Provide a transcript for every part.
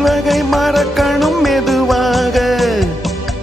உலகை மறக்கணும் மெதுவாக.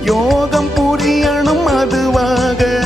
யோகம் புரியணும் அதுவாக.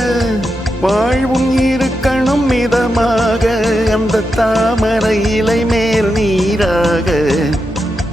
வாழ்வும் இருக்கணும் மிதமாக. அந்த தாமரை இலை மேல் நீராக.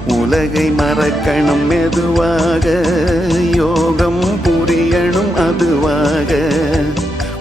உலகை மறக்கணும் மெதுவாக. யோகம் புரியணும் அதுவாக.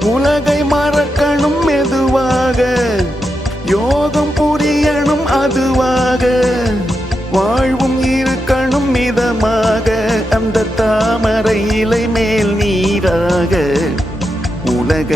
உலகை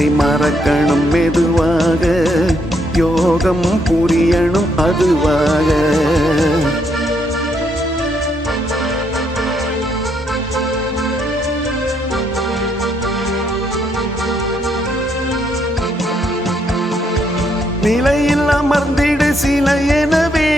உலகை மறக்கணும் மெதுவாக. யோகம் புரியணும் அதுவாக. நிலையில் அமர்ந்திடு சில எனவே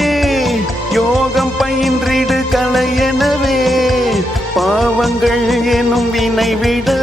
யோகம் பயின்றிடு கலை எனவே பாவங்கள் எனும் வினை விட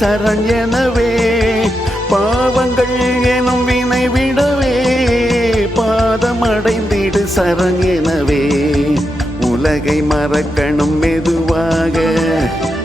சரண் எனவே பாவங்கள் எனும் வினை விடவே பாதம் அடைந்திடு சரண் எனவே. உலகை மறக்கணும் மெதுவாக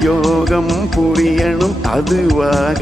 யோகம் புரியணும் அதுவாக.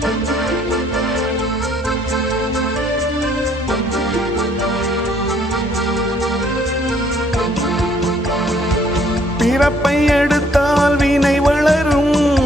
thank you பிறப்பை எடுத்தால் வினை வளரும்.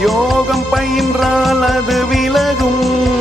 யோகம் பயின்றால் அது விலகும்.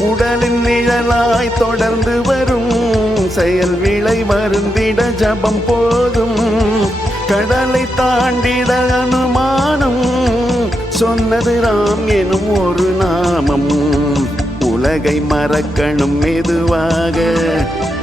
உடலின் நிழலாய் தொடர்ந்து வரும். செயல் விளை மருந்திட ஜபம் போதும். கடலை தாண்டிட அனுமானம். சொன்னது ராம் எனும் ஒரு நாமம். உலகை மறக்கணும் மெதுவாக.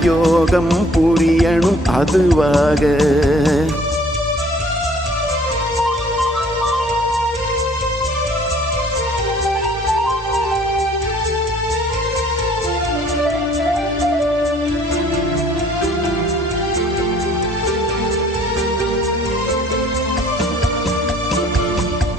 யோகம் புரியணும் அதுவாக.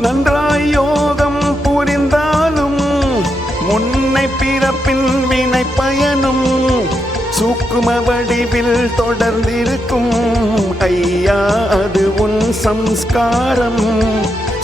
நன்றாய் யோகம் புரிந்தாலும் முன்னை பிறப்பின் வினை பயனும். சூக்கும வடிவில் தொடர்ந்திருக்கும். ஐயா அது உன் சம்ஸ்காரம்.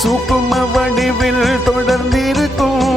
சூக்கும வடிவில் தொடர்ந்திருக்கும்.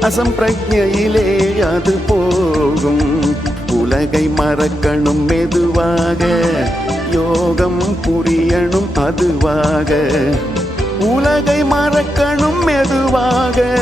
அசம்பிரஜையிலே அது போகும். உலகை மறக்கணும் மெதுவாக. யோகம் புரியணும் அதுவாக. உலகை மறக்கணும் மெதுவாக.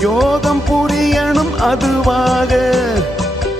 யோகம் புரியணும் அதுவாக.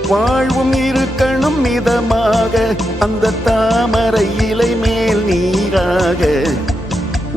வாழ்வும் இருக்கணும் மிதமாக. அந்த தாமரை இலை மேல் நீராக.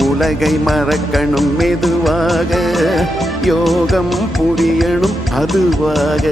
உலகை மறக்கணும் மெதுவாக. யோகம் புரியணும் அதுவாக.